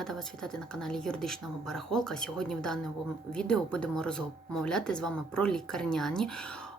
рада вас вітати на каналі Юридичного Барахолка. Сьогодні в даному відео будемо розмовляти з вами про лікарняні,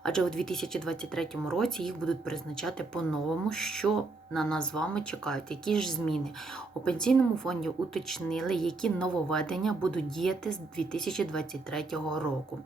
адже у 2023 році їх будуть призначати по-новому, що на нас з вами чекають, які ж зміни. У пенсійному фонді уточнили, які нововведення будуть діяти з 2023 року.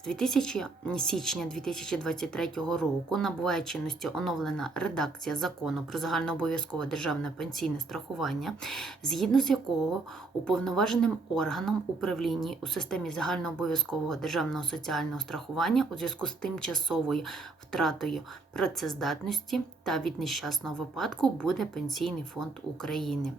З 2000 січня 2023 року набуває чинності оновлена редакція закону про загальнообов'язкове державне пенсійне страхування, згідно з якого уповноваженим органом управління у системі загальнообов'язкового державного соціального страхування у зв'язку з тимчасовою втратою працездатності та від нещасного випадку буде Пенсійний фонд України.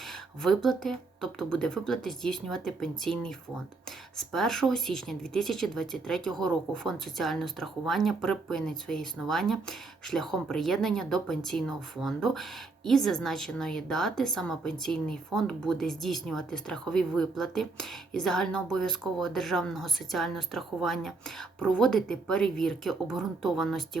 Виплати, тобто буде виплати здійснювати Пенсійний фонд. З 1 січня 2023 року фонд соціального страхування припинить своє існування шляхом приєднання до пенсійного фонду. І з зазначеної дати саме пенсійний фонд буде здійснювати страхові виплати із загальнообов'язкового державного соціального страхування, проводити перевірки обґрунтованості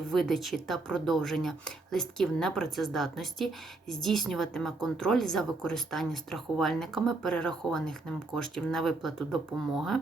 видачі та продовження листків непрацездатності, здійснюватиме контроль за використання страхувальниками перерахованих ним коштів на виплату допомоги.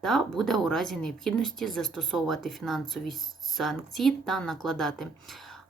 Та буде у разі необхідності застосовувати фінансові санкції та накладати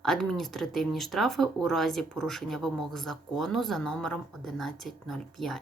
адміністративні штрафи у разі порушення вимог закону за номером 1105.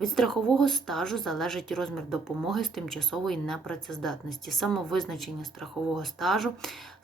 Від страхового стажу залежить розмір допомоги з тимчасової непрацездатності. Самовизначення страхового стажу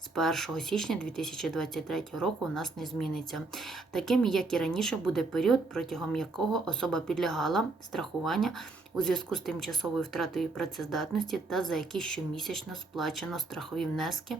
з 1 січня 2023 року у нас не зміниться. Таким, як і раніше, буде період, протягом якого особа підлягала страхування у зв'язку з тимчасовою втратою працездатності та за які щомісячно сплачено страхові внески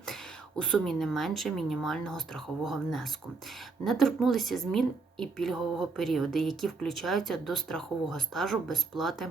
у сумі не менше мінімального страхового внеску. Не торкнулися змін і пільгового періоду, які включаються до страхового стажу без сплати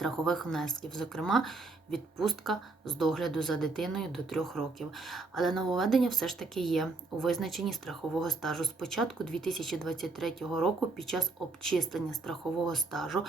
страхових внесків, зокрема відпустка з догляду за дитиною до 3 років. Але нововведення все ж таки є у визначенні страхового стажу. З початку 2023 року під час обчислення страхового стажу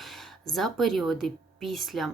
за періоди після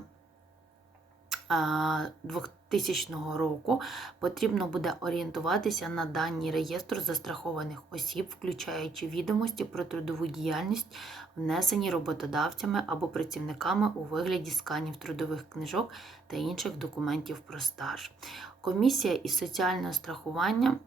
2000 року потрібно буде орієнтуватися на дані реєстру застрахованих осіб, включаючи відомості про трудову діяльність, внесені роботодавцями або працівниками у вигляді сканів трудових книжок та інших документів про стаж. Комісія із соціального страхування.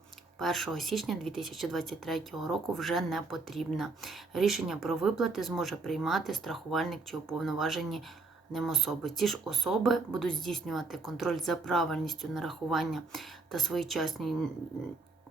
1 січня 2023 року вже не потрібна. Рішення про виплати зможе приймати страхувальник чи уповноважені ним особи. Ці ж особи будуть здійснювати контроль за правильністю нарахування та своєчасні.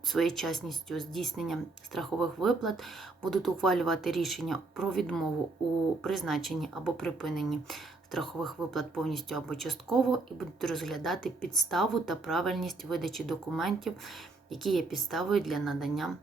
Своєчасністю здійснення страхових виплат будуть ухвалювати рішення про відмову у призначенні або припиненні страхових виплат повністю або частково, і будуть розглядати підставу та правильність видачі документів, які є підставою для надання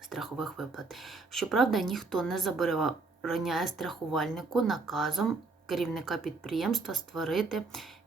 страхових виплат. Щоправда, ніхто не забороняє страхувальнику наказом керівника підприємства створити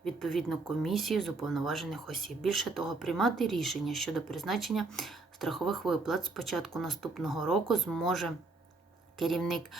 відповідну комісію з уповноважених осіб. Більше того, приймати рішення щодо призначення страхових виплат з початку наступного року зможе керівник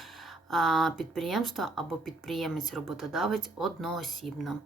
підприємства або підприємець-роботодавець одноосібно.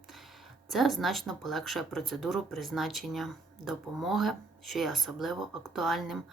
Це значно полегшує процедуру призначення допомоги, що є особливо актуальним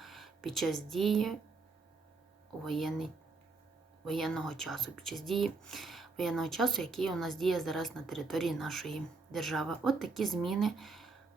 під час дії воєнного часу, під час дії воєнного часу, який у нас діє зараз на території нашої держави. От такі зміни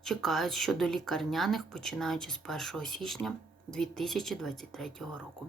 чекають щодо лікарняних, починаючи з 1 січня 2023 року.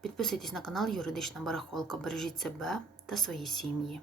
Підписуйтесь на канал Юридична Барахолка, бережіть себе та свої сім'ї.